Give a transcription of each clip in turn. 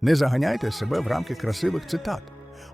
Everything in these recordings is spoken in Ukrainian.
Не заганяйте себе в рамки красивих цитат.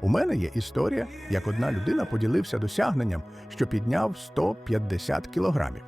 У мене є історія, як одна людина поділився досягненням, що підняв 150 кілограмів.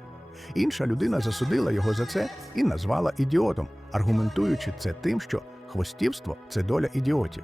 Інша людина засудила його за це і назвала ідіотом, аргументуючи це тим, що хвостівство це доля ідіотів.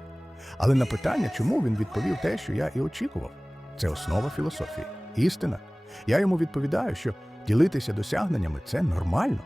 Але на питання, чому він відповів те, що я і очікував, це основа філософії, істина. Я йому відповідаю, що ділитися досягненнями це нормально.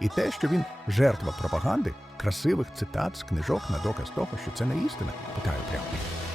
І те, що він жертва пропаганди, красивих цитат з книжок на доказ того, що це не істина, питаю прямо.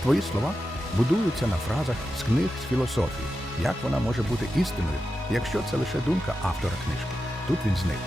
Твої слова будуються на фразах з книг з філософії. Як вона може бути істиною, якщо це лише думка автора книжки? Тут він зник.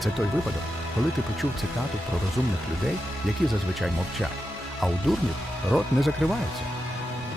Це той випадок, коли ти почув цитату про розумних людей, які зазвичай мовчать, а у дурнів рот не закривається.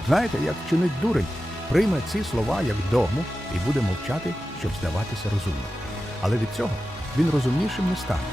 Знаєте, як вчинить дурень, прийме ці слова як догму і буде мовчати, щоб здаватися розумним. Але від цього він розумнішим не стане.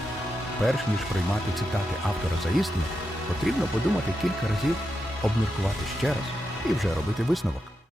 Перш ніж приймати цитати автора за істину, потрібно подумати кілька разів, обміркувати ще раз і вже робити висновок.